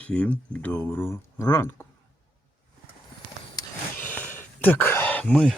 Всім доброго ранку. Так, мы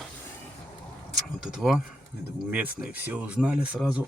вот этого, я думаю, местные все узнали сразу.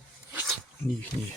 Їхній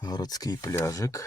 городський пляжик.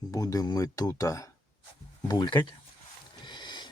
Будем мы тут а, булькать.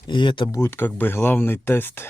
И это будет как бы главный тест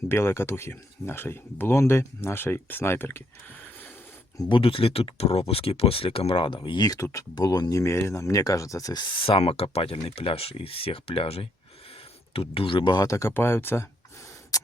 белой катухи. Нашей блонды, нашей снайперки. Будуть ли тут пропуски після камрадів? Їх тут було немерено. Мені кажеться, це самий копательний пляж із всіх пляжей. Тут дуже багато копаються.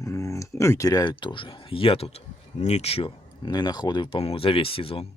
М, Ну і теряють теж. Я тут нічого не знаходив, по-моєму, за весь сезон.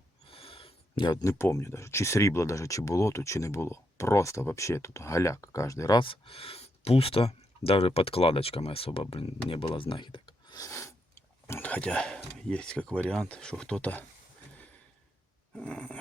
Я от не пам'ятаю, даже, чи срібло даже, чи було тут, чи не було. Просто вообще тут галяк кожен раз. Пусто. Даже подкладочками особо, блин, не было знахідок. Вот, Хотя есть как вариант, что кто-то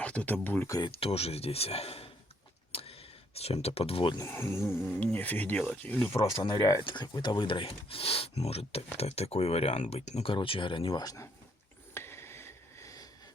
кто-то булькает тоже здесь а, с чем-то подводным. Нефиг делать. Или просто ныряет какой-то выдрой. Может так- так- такой вариант быть. Ну, короче говоря, неважно.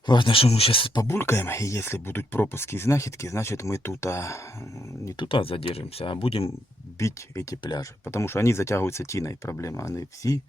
Важно, что мы сейчас побулькаем, и если будут пропуски и знахидки, значит мы тут а, не тут а задержимся, а будем бить эти пляжи. Потому что они затягиваются тиной, проблема. Они все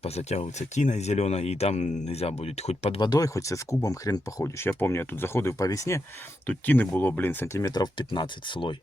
позатягиваются тиной зеленой, и там нельзя будет хоть под водой, хоть со скубом хрен походишь. Я помню, я тут заходив по весне, тут тины было, блин, сантиметров 15 слой.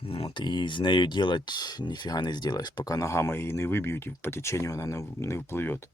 Вот, и з нею делать нифига не сделаешь, пока ногами її не виб'ють і по течению вона не, не впливет.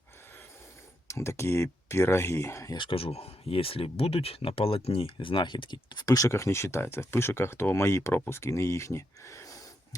Такі пироги, я ж кажу, если будуть на полотні знахідки, в пишиках не считается. В пишиках то мої пропуски, не їхні.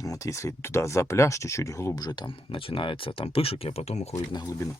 Вот если туда за пляж чуть-чуть глубже там начинаются там пышики, а потом уходит на глубину.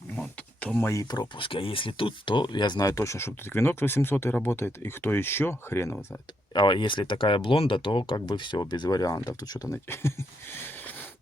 Вот, то мои пропуски. А если тут, то я знаю точно, что тут Equinox 800 работает. И кто еще, хрен его знает. А если такая блонда, то как бы все, без вариантов. Тут что-то найти.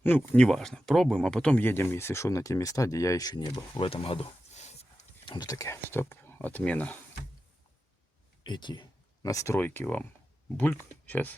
Ну, неважно. Пробуем, а потом едем, если что, на те места, где я еще не был в этом году. Вот такая. Стоп. Отмена. Эти настройки вам. Бульк. Сейчас.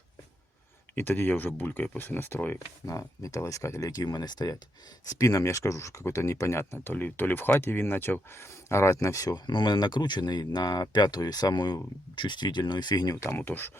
І тоді я вже булькаю після настроїк на металоіскателі, які в мене стоять. Спином я ж кажу, що какой-то непонятно. То ли, то ли в хаті він почав орати на все. Ну, у мене накручений на п'яту самую чувствительную фігню. Там отож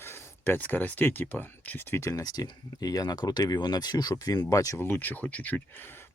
5 скоростей, типа чувствительності. І я накрутив його на всю, щоб він бачив лучше хоч чуть-чуть.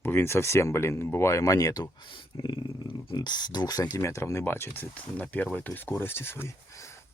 Бо він совсем, блін, буває монету м, з 2 сантиметрів не бачить. Це на першій той скорості своїй.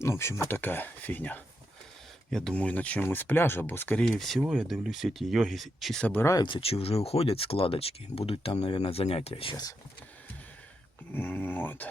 Ну, в общем, вот така фігня. Я думаю, начнем мы с пляжа, бо скорее всего, я дивлюсь, эти йоги чи собираются, чи уже уходят с кладочки. Будут там, наверное, занятия сейчас. Вот.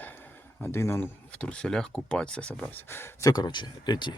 Один он в труселях купаться собрался. Все, короче, эти,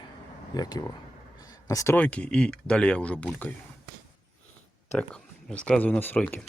як его, настройки, и далее я уже булькаю. Так, рассказываю настройки.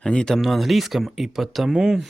Они там на английском, и потому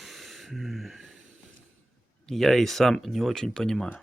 я и сам не очень понимаю.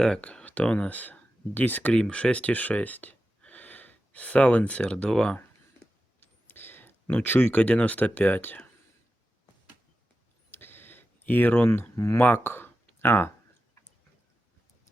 Так, кто у нас? Дискрим 6,6. Саленсер 2. Ну, чуйка 95. Ирон Мак. А,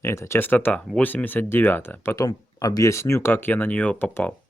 это частота 89. Потом объясню, как я на нее попал.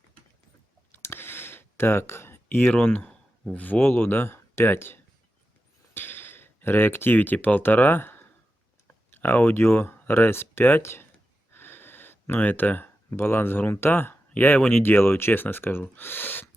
Так, Ирон Волу, да? 5. Реактивити 1,5. Аудио RES 5. Ну, это баланс грунта. Я его не делаю, честно скажу.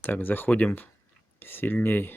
Так, заходим сильней.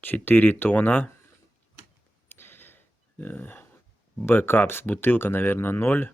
4 тона. Э, Бэкапс, бутылка, наверное, 0.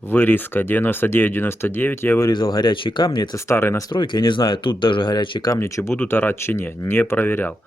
Вырезка 99-99. Я вырезал горячие камни. Это старые настройки. Я не знаю, тут даже горячие камни, чи будут орать, чи не. Не проверял.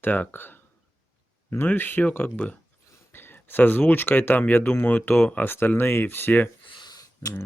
Так. Ну и все, как бы с озвучкой там, я думаю, то остальные все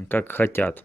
как хотят.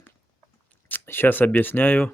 Сейчас объясняю,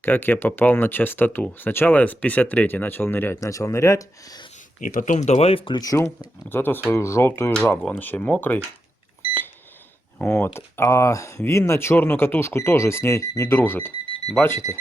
как я попал на частоту. Сначала я с 53 начал нырять, начал нырять. И потом давай включу вот эту свою желтую жабу. Он еще мокрый. Вот. А він на черную катушку тоже с ней не дружит. Бачите?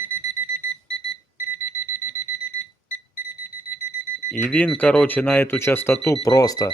И він, короче, на эту частоту просто.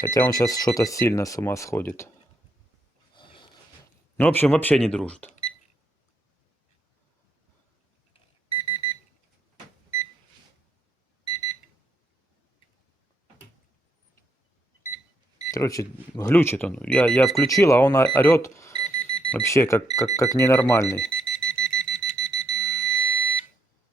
Хотя он сейчас что-то сильно с ума сходит. Ну, в общем, вообще не дружит. Короче, глючит он. Я, я включил, а он орет вообще как, как, как ненормальный.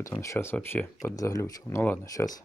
Что-то он сейчас вообще подзаглючил. Ну ладно, сейчас.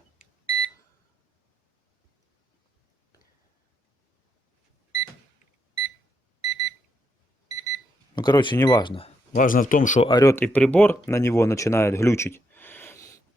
Ну, короче, не важно. Важно в том, что орет и прибор на него начинает глючить.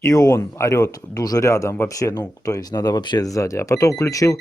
И он орет дуже рядом вообще, ну, то есть надо вообще сзади. А потом включил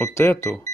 вот эту.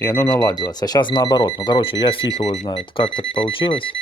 И оно наладилось. А сейчас наоборот. Ну, короче, я фиг его знает, как так получилось.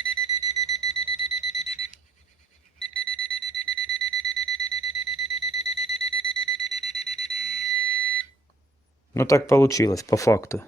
Ну, так получилось, по факту.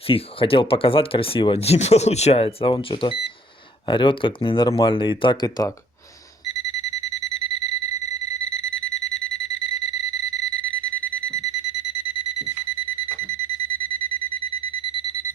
Фиг, хотел показать красиво, не получается. А Он что-то орет как ненормальный. И так, и так.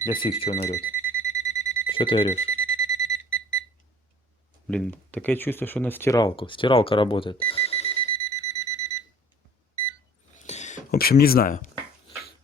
Я фиг, что он орет. Что ты орешь? Блин, такое чувство, что на стиралку. Стиралка работает. В общем, не знаю.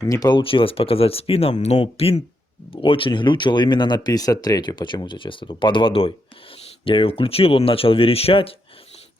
Не получилось показать спином, но пин очень глючил именно на 53-ю почему-то частоту, под водой. Я ее включил, он начал верещать.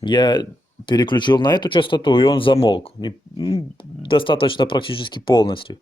Я переключил на эту частоту, и он замолк. Достаточно практически полностью.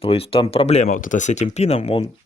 То есть там проблема вот это с этим пином. Он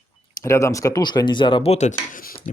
рядом с катушкой нельзя работать,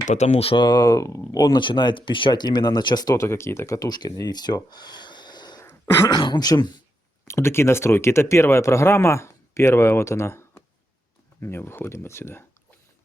потому что он начинает пищать именно на частоты какие-то катушки, и все. В общем, вот такие настройки. Это первая программа. Первая вот она. Не выходим отсюда.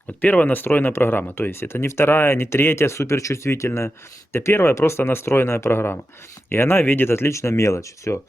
Вот первая настроенная программа. То есть это не вторая, не третья суперчувствительная. Это первая просто настроенная программа. И она видит отлично мелочь. Все.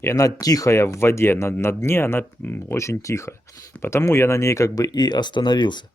И она тихая в воде. На, на дне она м, очень тихая. Потому я на ней как бы и остановился.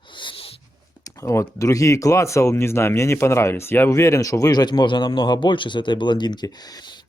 Вот. Другие клацал, не знаю, мне не понравились. Я уверен, что выжать можно намного больше с этой блондинки.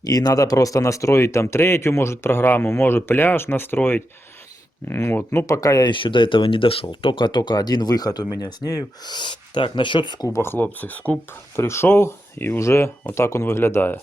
И надо просто настроить там третью, может, программу, может, пляж настроить. Вот. Ну, пока я еще до этого не дошел. Только-только один выход у меня с нею. Так, насчет скуба, хлопці. Скуб прийшов і вже отак він виглядає.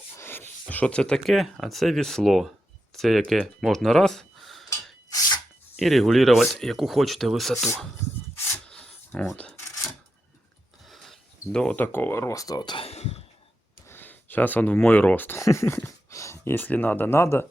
Що це таке? А це весло. Це яке можна раз і регулювати, яку хочете висоту. От. До такого роста. От. Сейчас он в мой рост. Если надо, надо.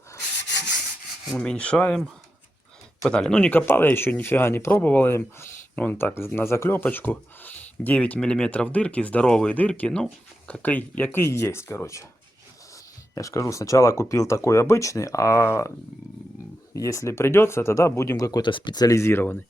Уменьшаем. Погнали. Ну, не копал я еще, нифига не пробовал им. Вон так, на заклепочку. 9 миллиметров дырки, здоровые дырки. Ну, какой, який есть, короче. Я скажу, сначала купил такой обычный, а если придется, тогда будем какой-то специализированный.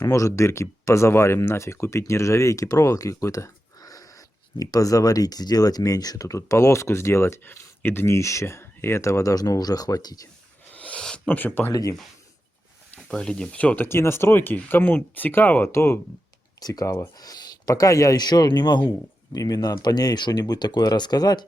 Может, дырки позаварим нафиг, купить нержавейки, проволоки какой-то. И позаварить, сделать меньше. Тут, тут полоску сделать и днище. И этого должно уже хватить. Ну, в общем, поглядим. Поглядим. Все, такие настройки. Кому цікаво, то цікаво. Пока я еще не могу именно по ней что-нибудь такое рассказать.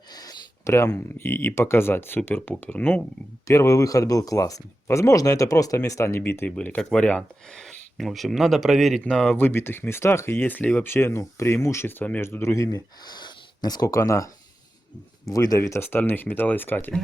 Прям и, и показать супер-пупер. Ну, первый выход был классный. Возможно, это просто места не битые были, как вариант. В общем, надо проверить на выбитых местах, и есть ли вообще ну, преимущество между другими, насколько она выдавит остальных металлоискателей.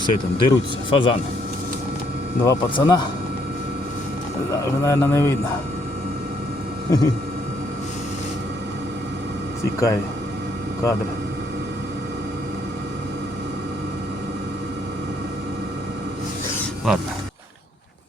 Двоє гусей там деруться. Фазан. Два пацана. Да, Вже, наверное, не видно. Цікаві кадри. Ладно.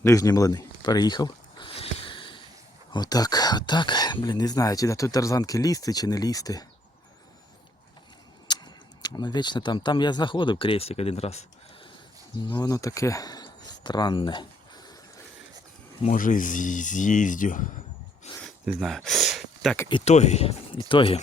Нижні млини. Переїхав. Отак, отак. Блін, не знаю, чи до той тарзанки лізти, чи не лізти. Воно вічно там. Там я знаходив крестик один раз. Ну воно таке странне. Може з'ї- з'їздю. Не знаю. Так, ітоги. Ітоги.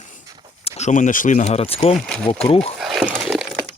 Що ми знайшли на городському, вокруг.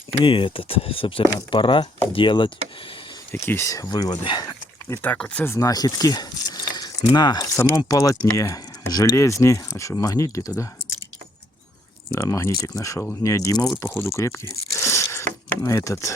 І этот, собственно, пора делать якісь виводи. І так, оце знахідки на самому полотні. Железні. А що, магніт где-то, да? Да, магнитик нашел. Неодимовый, походу, крепкий. Этот.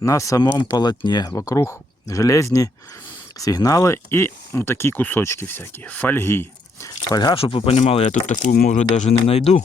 На самом полотне. Вокруг железні сигнали і вот такі кусочки всякі. Фольги. Фольга, щоб ви розуміли, я тут таку, може, даже не знайду.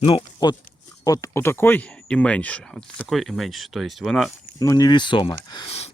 Ну, от, от, от такой і менше. От такой і менше. Тобто вона ну, невесома.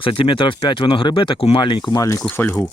Сантиметрів 5 воно гребе таку маленьку-маленьку фольгу.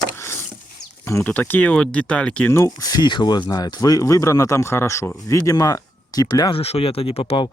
Вот вот такие вот детальки, ну, фиг его знает. Ви, вибрано там хорошо. Видимо, ті пляжі, що я тоді попав,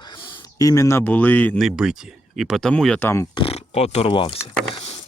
Іменно були не биті. І тому я там оторвався.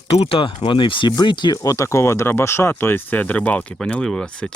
Тут вони всі биті, отакого дробаша, тобто це від рибалки, поняли? У вас цих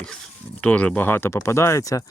теж багато попадається.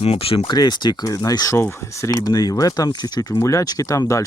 В общем, крестик знайшов срібний в этом, чуть-чуть в мулячки там далі.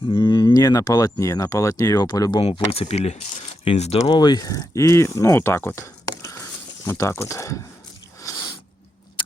Не на полотні. На полотні його по-любому вицепили. Він здоровий. І ну отак от. Отак от.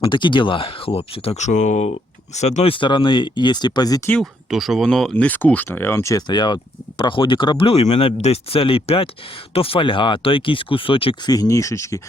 От такі діла, хлопці. Так що, з одної сторони, є і позитив, то що воно не скучно, я вам чесно. Я от проходик роблю, і в мене десь целей 5, то фольга, то якийсь кусочок фігнішечки.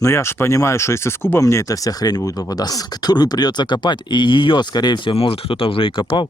Но я ж понимаю, что если с куба мне эта вся хрень будет попадаться, которую придется копать, и ее, скорее всего, может кто-то уже и копал,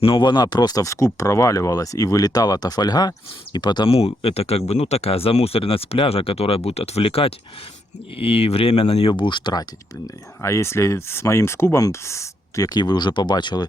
но она просто в скуб проваливалась и вылетала та фольга, и потому это как бы, ну, такая замусоренность пляжа, которая будет отвлекать, и время на нее будешь тратить. блін. А если з моїм скубом, з- який ви вже побачили,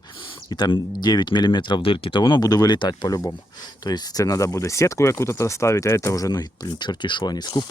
і там 9 мм дирки, то воно буде вилітати по-любому. Тобто це треба буде сітку яку-то ставити, а це вже, ну, блін, чорті що, а не скуб.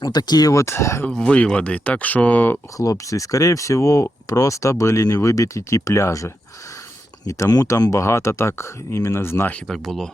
Вот такие вот выводы. Так что, хлопцы, скорее всего, просто были не вибиті ті пляжі. І тому там багато так іменно знахідок було.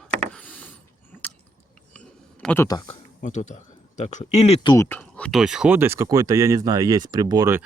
Ото так. Ото так. Так що, или тут хтось ходить з какой-то, я не знаю, є прибори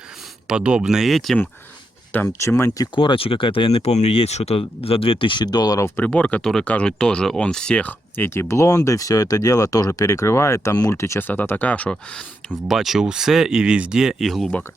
подобные этим. Там чи мантикора, чи какая-то, я не помню, есть что-то за 2000 долларов прибор, который, кажут, тоже он всех эти блонды, все это дело тоже перекрывает. Там мультичастота така, що бачу усе і везде, і глибоко.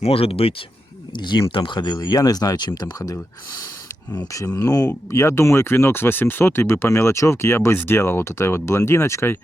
Може бути, їм там ходили. Я не знаю, чим там ходили. В общем, ну, я думаю, Equinox 800 и бы по мелочевке я бы сделал вот этой вот блондиночкой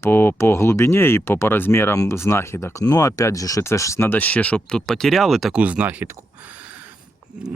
по, по глубине і по, по размерам знахідок. Ну, опять же, що це ж треба ще, щоб тут потеряли таку знахідку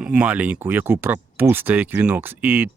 Маленьку, яку пропустить Equinox, і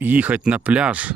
їхати на пляж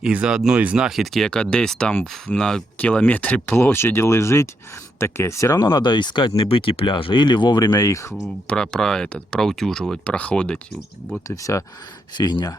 і за одної знахідки, яка десь там на кілометрі площаді лежить, таке. Все одно треба іскати небиті пляжі, або вовремя їх про, про, этот, проутюжувати, проходити. От і вся фігня.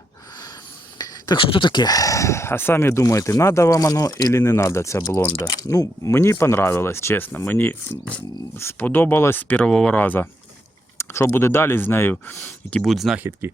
Так що таке. А самі думаєте, надо вам оно или не надо ця блонда? Ну, мені понравилось, чесно. Мені сподобалось з першого разу. Що буде далі з нею, які будуть знахідки.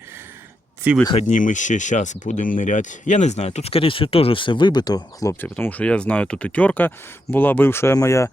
Ці вихідні ми ще зараз будемо ниряти. Я не знаю, тут, скоріше теж все вибито, хлопці, тому що я знаю, тут і терка була бивша моя.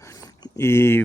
І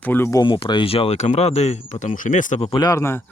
по-любому проїжджали камради, тому що місто популярне.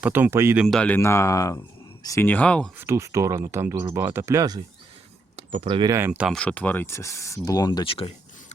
Потім поїдемо далі на Сенегал в ту сторону, там дуже багато пляжей. Попровіряємо там, що твориться з блондочкою.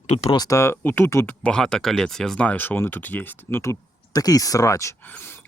Тут просто отут тут багато колець, я знаю, що вони тут є. Ну тут такий срач.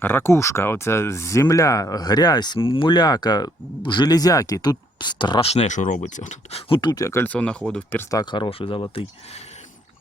Ракушка, оця земля, грязь, муляка, железяки. Тут страшне, що робиться. Тут, отут я кольцо знаходив, перстак хороший, золотий.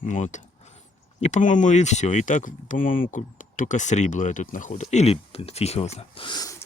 От. І, по-моєму, і все. І так, по-моєму, ку- тільки срібло я тут знаходив. Или блін, фіг його знає.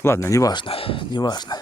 Ладно, неважно, неважно.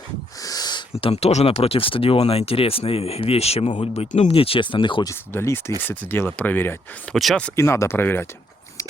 Ну, там тоже напротив стадиона интересные вещи могут быть. Ну, мне, честно, не хочется туда листы и все это дело проверять. Вот сейчас и надо проверять.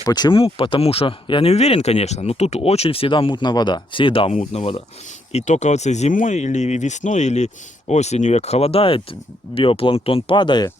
Почему? Потому что, я не уверен, конечно, но тут очень всегда мутная вода. Всегда мутная вода. И только вот зимой или весной, или осенью, как холодает, биопланктон падает,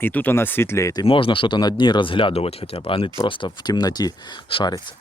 и тут она светлеет. И можно что-то на дне разглядывать хотя бы, а не просто в темноте шариться.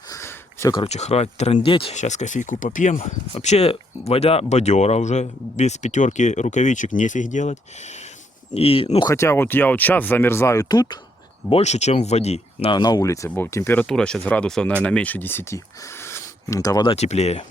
Все, короче, хватит трындеть. Сейчас кофейку попьем. Вообще, вода бодера уже. Без пятерки рукавичек нефиг делать. И, ну, хотя вот я вот сейчас замерзаю тут больше, чем в воде на, на улице. Бо температура сейчас градусов, наверное, меньше 10. Это вода теплее.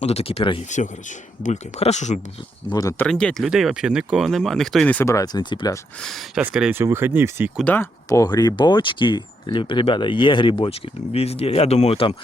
Вот такі пироги. Все, короче, булькаємо. Хорошо, що можна трендять людей вообще нікого нема, ніхто і не збирається на ці пляжі. Зараз, скорее всего, вихідні всі куди? По грибочки. Лю- Ребята, є грибочки. Везде. Я думаю, там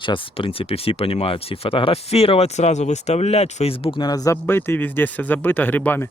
зараз, в принципі, всі розуміють, всі фотографувати сразу, виставляти. Фейсбук, наверное, забитий, везде все забито грибами.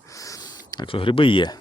Так що гриби є.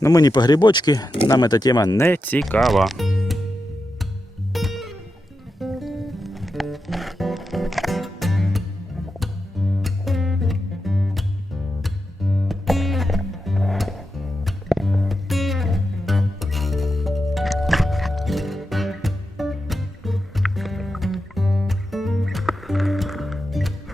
Ну ми не по грибочки, нам ця тема не цікава.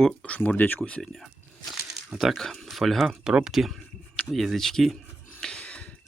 По шмурдячку сьогодні. Отак, фольга, пробки, язички.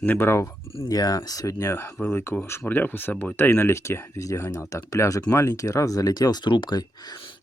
Не брав я сьогодні велику шмурдяку з собою, та й налегке везде ганяв. Так, пляжик маленький, раз залетів з трубкою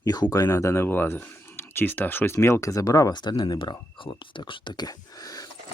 і хука іноді не вилазив. Чисто щось мелке забрав, остальне не брав, хлопці. Так що таке.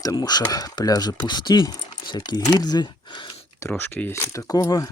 Тому що пляжі пусті, всякі гільзи, трошки є і такого.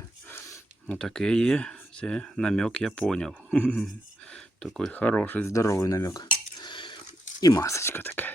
Ну таке є. Це намек я поняв. Такой хороший, здоровый намек. И масочка такая.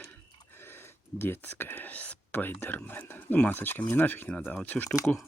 Детская. Спайдермен. Ну, масочка мне нафиг не надо. А вот всю штуку,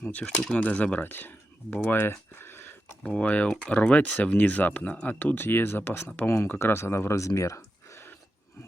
вот всю штуку надо забрать. Бывает, бывает рветься внезапно, а тут есть запасна. По-моему, как раз она в размер.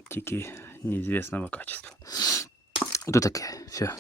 Тики неизвестного качества. Вот таке. Все.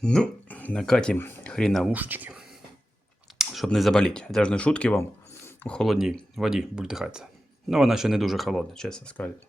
Ну, накатим хреновушечки. Щоб не заболіти. Я ж не шутки вам у холодній воді бультихатися. Ну, вона ще не дуже холодна, чесно сказати.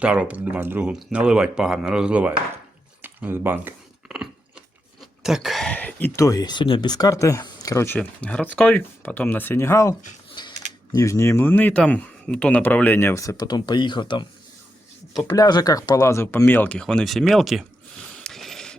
Надо якусь стару придумати, другу. Наливати погано, розливають з банки. Так, итоги. Сегодня без карты. Короче, городской, потом на Сенегал, Нижние Млыны там, ну, то направление все. Потом поїхав там по пляжиках полазив, по мелких. Вони всі мелкі.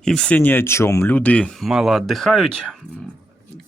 І всі ні о чому. Люди мало віддихають,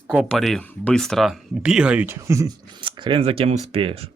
копарі быстро бігають. Хрен за ким успієш.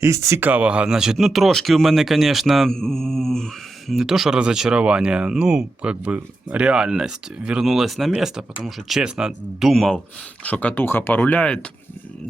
Із цікавого, значить, ну трошки у мене, звісно, м, не то що розочарування, ну, как бы реальность вернулась на место, потому что, честно, думал, что катуха поруляет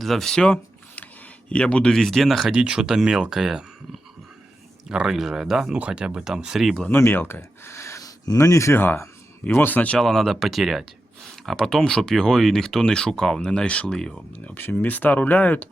за все, я буду везде находить что-то мелкое, рыжее, да, ну, хотя бы там срибло, но мелкое. Но нифига, его сначала надо потерять, а потом, щоб його і ніхто не шукав, не знайшли його. В общем, места руляют,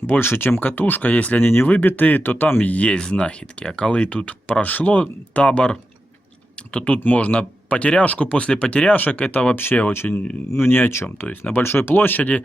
больше, чем катушка. Если они не выбиты, то там есть знахідки. А коли тут прошло табор, то тут можно потеряшку после потеряшек. Это вообще очень, ну, ни о чем. То есть на большой площади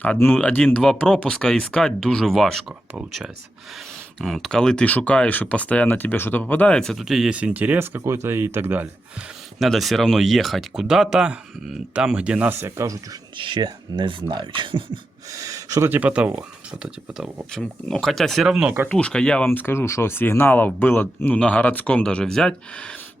один-два пропуска искать дуже важко, получается. Вот, коли ты шукаешь и постоянно тебе что-то попадается, то у есть интерес какой-то и так далее. Надо все равно ехать куда-то, там, где нас, як кажуть, ще не знають. Что-то типа того. Что-то типа того. В общем, ну, хотя все равно катушка, я вам скажу, что сигналов было, ну, на городском даже взять,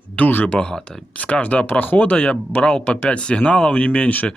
дуже багато. З кожного проходу я брав по 5 сигналів, не менше.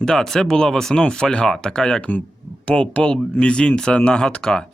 Да, це була в основному фольга, така як пол, пол мізінця ноготка.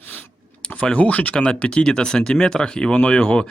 Фольгушечка на 50 сантиметрах, і воно його.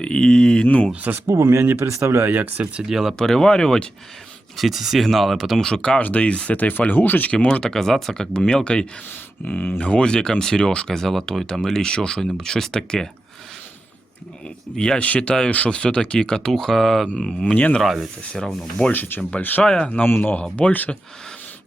І ну, за спубом я не представляю, як це, це діло переварювати. Всі ці сигнали, потому что каждая из этой фольгушечки может оказаться как бы мелкой гвоздиком, сережкой золотой там или еще что-нибудь, что-то такое. Я считаю, что все-таки катуха мне нравится все равно. Больше, чем большая, намного больше.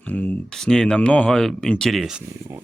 С ней намного интереснее. Вот.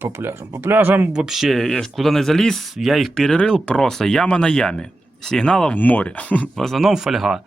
По пляжам. По пляжам вообще, я куда не залез, я их перерыл просто яма на яме. Сигналов море. В основном фольга.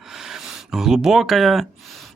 Глубокая,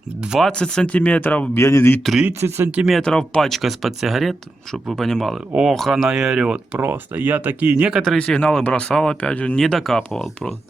20 сантиметров, я не и 30 сантиметров пачка из-под сигарет, чтобы вы понимали. Ох, она и орет просто. Я такие, некоторые сигналы бросал, опять же, не докапывал просто.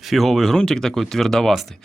Фиговый грунтик такой твердовастый.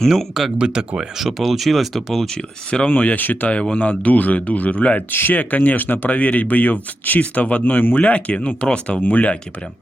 Ну, как бы такое. Что получилось, то получилось. Все равно, я считаю, вона дуже-дуже руляет. Ще, конечно, проверить бы ее чисто в одной муляке, ну, просто в муляке прям.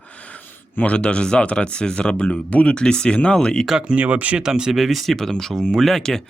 Может, даже завтра це зроблю. Будут ли сигналы и как мне вообще там себя вести, потому что в муляке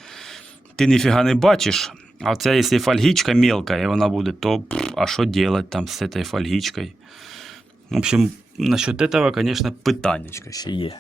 ты нифига не бачишь. А це, если фольгичка мелкая, и вона будет, то пф, а что делать там с этой фольгичкой? В общем, насчет этого, конечно, питаннячка ще є.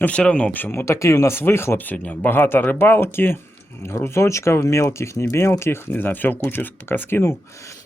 Ну, все равно, в общем, вот такий у нас вихлоп сьогодні. Багато рибалки, грузочків мелких, не мелких. Не знаю, все в кучу поки скинув,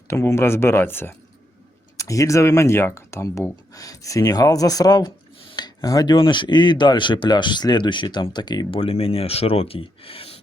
тому будемо розбиратися. Гільзовий маньяк там був. Сенегал засрав, гаденыш. І далі пляж, следующий, там такий більш-менш широкий.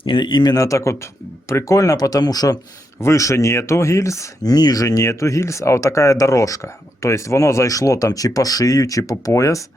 І іменно так от прикольно, потому що вище нету гільз, ниже нету гільз, а вот такая дорожка. То есть воно зайшло там чи по шию, чи по пояс.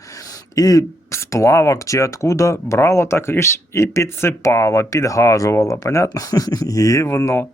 І з плавок чи откуда брало так і, і підсипало, підгажувало, понятно? Гівно.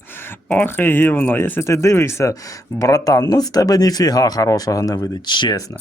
Ох і гівно. Якщо ти дивишся, братан, ну з тебе ніфіга хорошого не вийде. Чесно.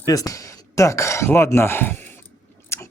Так, ладно.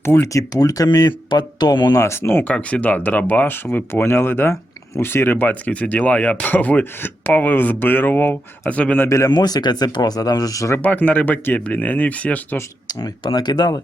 Пульки пульками. Потом у нас, ну, как всегда, дробаш, ви поняли, да? Усі рибацькі ці діла я пови, повизбирував. Особливо біля мостика це просто. Там же ж рибак на рибаке, блін. І вони всі ж то ж ой, понакидали.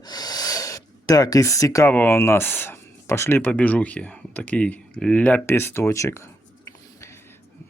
Так, із цікавого у нас пошли побіжухи. Такий ляпісточок.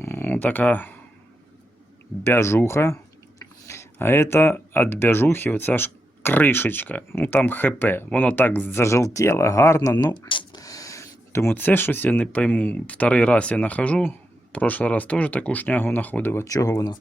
М, Така бяжуха. А это от бяжухи оця ж кришечка. Ну там ХП. Воно так зажелтіло, гарно, ну. Тому це щось я не пойму. Второй раз я нахожу. Прошлый раз теж таку шнягу знаходив. От чого?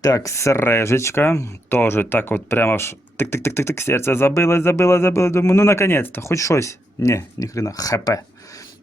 Так, сережечка. Теж так от прямо ж тик-тик-тик-тик-тик, серце забило, забило, забило. Думаю, ну наконець-то, хоч щось. Ні, ніхрена, ХП.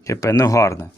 ХП, ну гарно.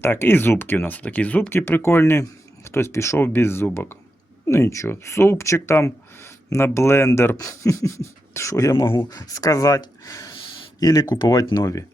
Так, і зубки у нас. Такі зубки прикольні. Хтось пішов без зубок. Ну нічого, супчик там на блендер. Що я можу сказати? Ілі купувати нові.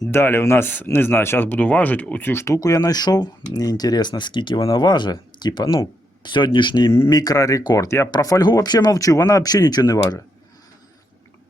Далі у нас, не знаю, зараз буду важити. Оцю штуку я знайшов. Мені інтересно, скільки вона важить. Типа, ну, сьогоднішній мікрорекорд. Я про фольгу взагалі мовчу, вона взагалі нічого не важить.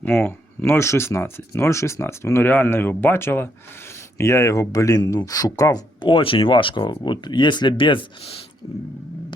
О, 0,16. 0,16. Воно реально його бачило. Я його, блін, ну, шукав очень важко. От, якщо без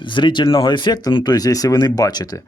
зрительного ефекту, ну, то есть, якщо ви не бачите,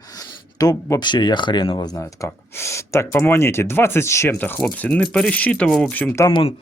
то вообще я хрен его знает как. Так, по монете 20 с чем-то, хлопці. Не пересчитывал, в общем, там он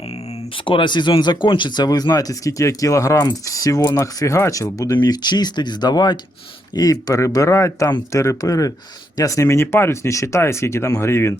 м, Скоро сезон закончится, вы знаете, скільки я кілограм всього нафігачив. Будемо їх чистити, здавати і перебирати там, тири-пири. Я з ними не парюсь, не считаю, скільки там гривень.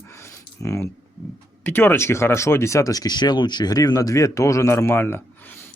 М, Пятерочки хорошо, десяточки ще лучше. Гривна 2 теж нормально.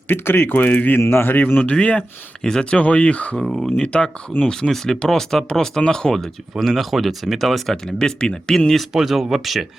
Підкрикує він на гривну 2, і за цього їх е, не так, ну, в смислі, просто, просто находить. Вони знаходяться металоискателем, без піна. Пін не використовував взагалі.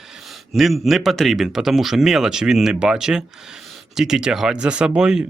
Не, не потрібен, тому що мелоч він не бачить, тільки тягать за собою.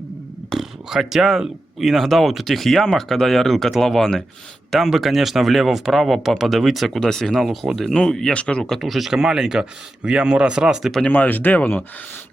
Хоча іноді у тих ямах, коли я рив котловани, там би, звісно, вліво-вправо по- подивитися, куди сигнал уходить. Ну, я ж кажу, катушечка маленька, в яму раз-раз, ти розумієш, де воно,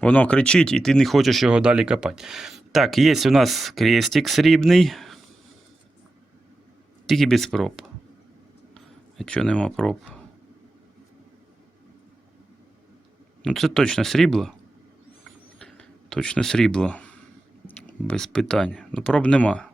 воно кричить, і ти не хочеш його далі копати. Так, є у нас крестик срібний. Тільки без проб. А чого нема проб? Ну, це точно срібло. Точно срібло. Без питань. Ну, проб нема.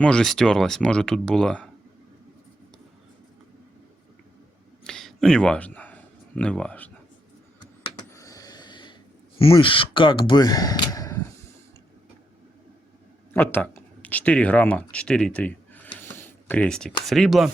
Може стерлась, може тут була. Ну, не важно. Не важно. Мы ж как бы... Вот так. 4 грамма, 4,3 крестик срібла.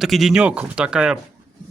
Такий денек, такая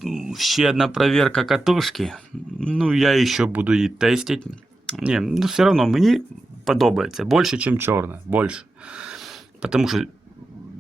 м, ще одна проверка катушки. Ну, я ще буду її тестити. Ні, ну все одно мені подобається більше, ніж чорна. Більше. Тому що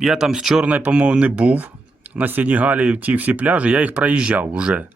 я там з чорною, по-моєму, не був. На Сенегалі ті всі пляжі, я їх проїжджав вже.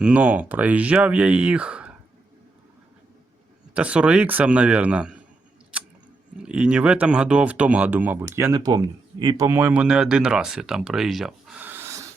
Но проїжджав я їх. Та 40X, наверное. І не в этом году, а в том году, мабуть. Я не помню. І, по-моєму, не один раз я там проїжджав.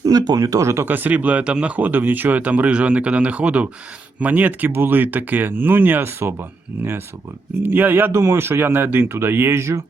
Не помню, теж, тільки срібло я там знаходив, нічого я там рижого ніколи не ходив. Монетки були таке, ну не особо. Не особо. Я, я думаю, що я не один туди їжджу,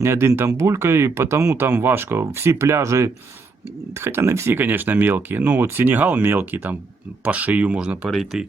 не один там булькаю, і тому там важко. Всі пляжі, хоча не всі, звісно, мелкі. Ну, от Сенегал мелкий, там по шию можна перейти.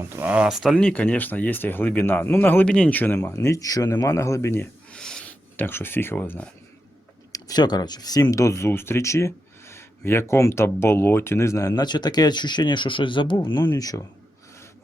От. А остальні, звісно, є і глибина. Ну, на глибині нічого нема. Нічого нема на глибині. Так що фіг його знає. Все, коротше, всім до зустрічі. В якому-то болоті, не знаю. Наче таке відчуття, що щось забув, ну нічого.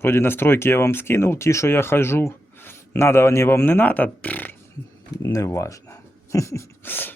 Вроді настройки я вам скинув, ті, що я хожу. Надо вони вам не надо, пф, не важно.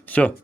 Все,